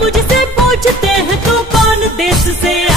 मुझसे पूछते हैं तू कौन देश से।